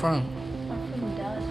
from? I'm from Dallas.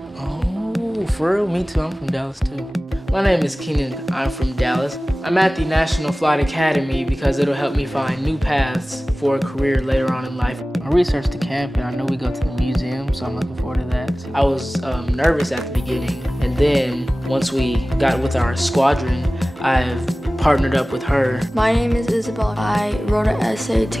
Oh, for real? Me too. I'm from Dallas too. My name is Keenan. I'm from Dallas. I'm at the National Flight Academy because it'll help me find new paths for a career later on in life. I researched the camp and I know we go to the museum, so I'm looking forward to that. I was um, nervous at the beginning, and then once we got with our squadron, I've partnered up with her. My name is Isabel. I wrote an essay to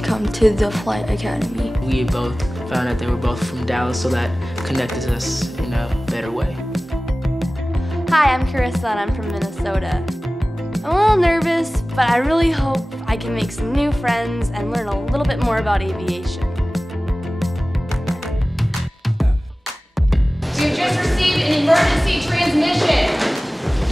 come to the Flight Academy. We both found out they were both from Dallas, so that connected us in a better way. Hi, I'm Carissa and I'm from Minnesota. I'm a little nervous, but I really hope I can make some new friends and learn a little bit more about aviation.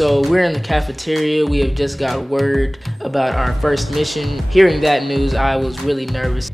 So we're in the cafeteria. We have just got word about our first mission. Hearing that news, I was really nervous.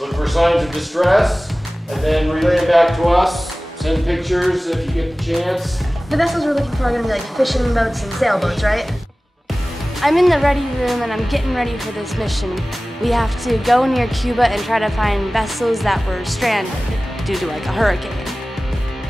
Look for signs of distress and then relay it back to us. Send pictures if you get the chance. The vessels we're looking for are gonna be like fishing boats and sailboats, right? I'm in the ready room and I'm getting ready for this mission. We have to go near Cuba and try to find vessels that were stranded due to like a hurricane.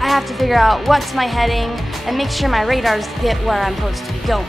I have to figure out what's my heading and make sure my radars get where I'm supposed to be going.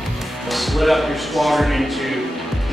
Split up your squadron into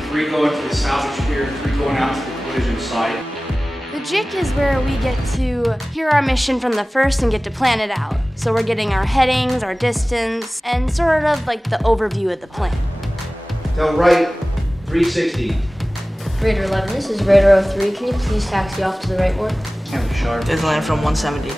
three going to the salvage pier, three going out to the collision site. The JIC is where we get to hear our mission from the first and get to plan it out. So we're getting our headings, our distance, and sort of like the overview of the plane. Tell right 360. Raider 11, this is Raider 03. Can you please taxi off to the right one? It's land from 170.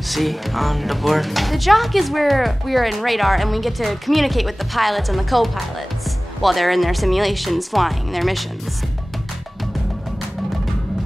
See on the board. The jock is where we are in radar and we get to communicate with the pilots and the co-pilots while they're in their simulations flying their missions.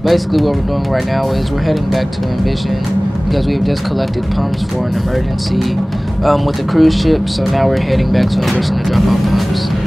Basically what we're doing right now is we're heading back to Ambition because we have just collected pumps for an emergency um, with the cruise ship, so now we're heading back to Ambition to drop off pumps.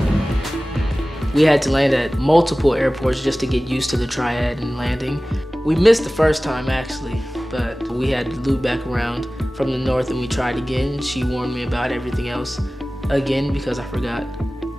We had to land at multiple airports just to get used to the triad and landing. We missed the first time actually, but we had to loop back around from the north and we tried again. She warned me about everything else again because I forgot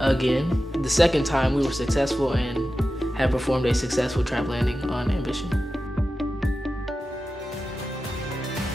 again. The second time we were successful and have performed a successful trap landing on Ambition.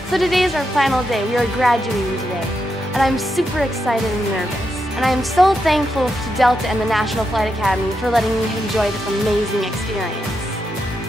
So today is our final day. We are graduating today. And I'm super excited and nervous. And I am so thankful to Delta and the National Flight Academy for letting me enjoy this amazing experience.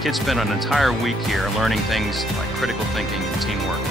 Kids spend an entire week here learning things like critical thinking and teamwork.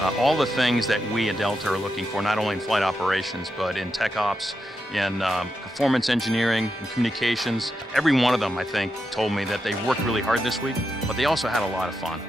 Uh, all the things that we at Delta are looking for, not only in flight operations, but in tech ops, in um, performance engineering, in communications. Every one of them, I think, told me that they worked really hard this week, but they also had a lot of fun.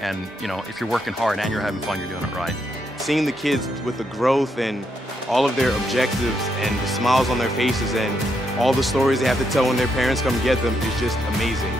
And, you know, if you're working hard and you're having fun, you're doing it right. Seeing the kids with the growth and all of their objectives and the smiles on their faces and all the stories they have to tell when their parents come get them is just amazing.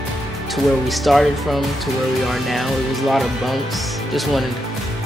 To where we started from to where we are now, it was a lot of bumps. Just wanted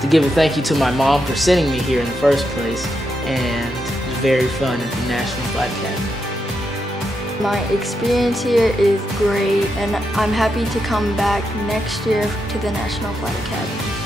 to give a thank you to my mom for sending me here in the first place, and it was very fun at the National Flight Academy. My experience here is great, and I'm happy to come back next year to the National Flight Academy.